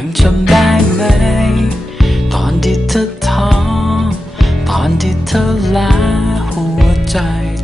ยังจำได้ไหม ตอนที่เธอท้อตอนที่เธอล้าหัวใจ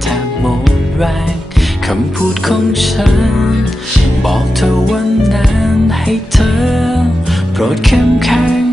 แทบหมดแรงคำพูดของฉัน บอกเธอวันนั้นให้เธอ โปรดเข้มแข็ง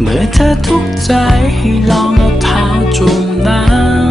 เมื่อเธอทุกใจให้ลองเอาเท้าจุ่มน้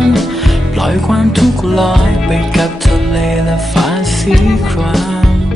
ำปล่อยความทุกข์ลอยไปกับทะเลและฟ้าสีคราม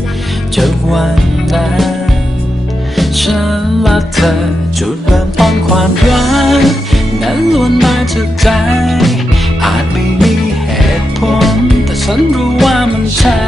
จากวันนั้น ฉันและเธอจุดเริ่มต้นความรักนั้นล้วนมาจากใจ อาจไม่มีเหตุผล แต่ฉันรู้ว่ามันใช่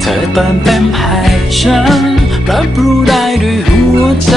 เธอเติมเต็มให้ฉัน รับรู้ได้ด้วยหัวใจ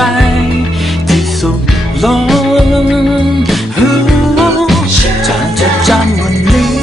ที่สุขล้นจะจดจำวันนี้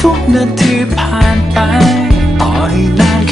ทุกนาทีผ่านไป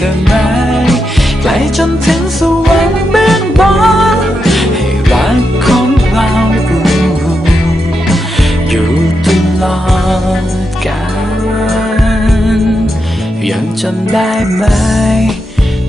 นานไหนไกลจนถึงสวรรค์เบื้องบนให้รักของเราอยู่ตลอดกาลยังจำได้ไหม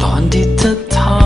ตอนที่เธอท้อ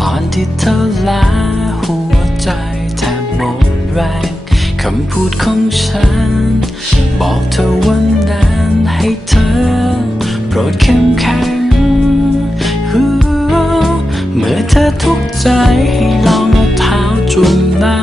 ตอนที่เธอลาหัวใจแทบหมดแรงคำพูดของฉัน บอกเธอ เธอทุกใจให้ลองเอาเท้าจุ่มน้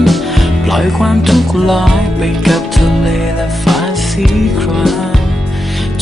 ำปล่อยความทุกข์ลอยไปกับทะเลและฟ้าสีคราม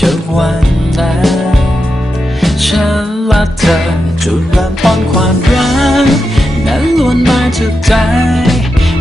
จากวันนั้นฉันและเธอจุดเริ่มต้นความรักนั้นล้วนมาจากใจ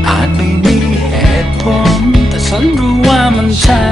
อาจไม่มีเหตุผลแต่ฉันรู้ว่ามันใช่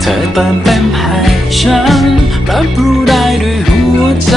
เธอเติมเต็มให้ฉันรับรู้ได้ด้วยหัวใจ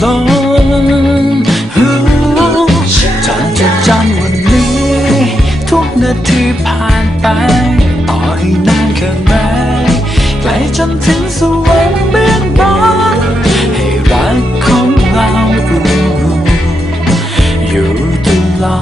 สุขล้นฮู้จะจดจำวันนี้ ทุกนาทีผ่านไป ต่อให้นานแค่ไหนไกลจนถึงสวรรค์เบื้องบนให้รักของเราอยู่ตลอ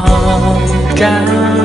ดกาล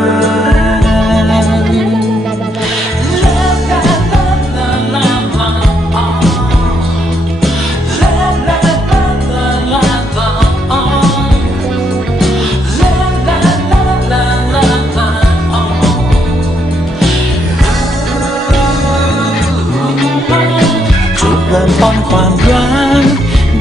ความรัก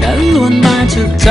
นั้นล้วนมาจากใจ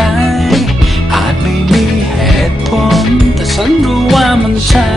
อาจไม่มีเหตุผล แต่ฉันรู้ว่ามันใช่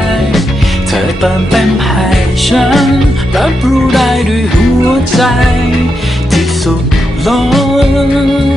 เธอเติมเต็มให้ฉัน รับรู้ได้ด้วยหัวใจ ที่สุดล้น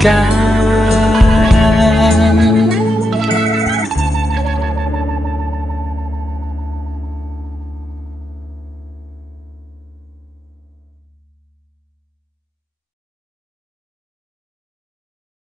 感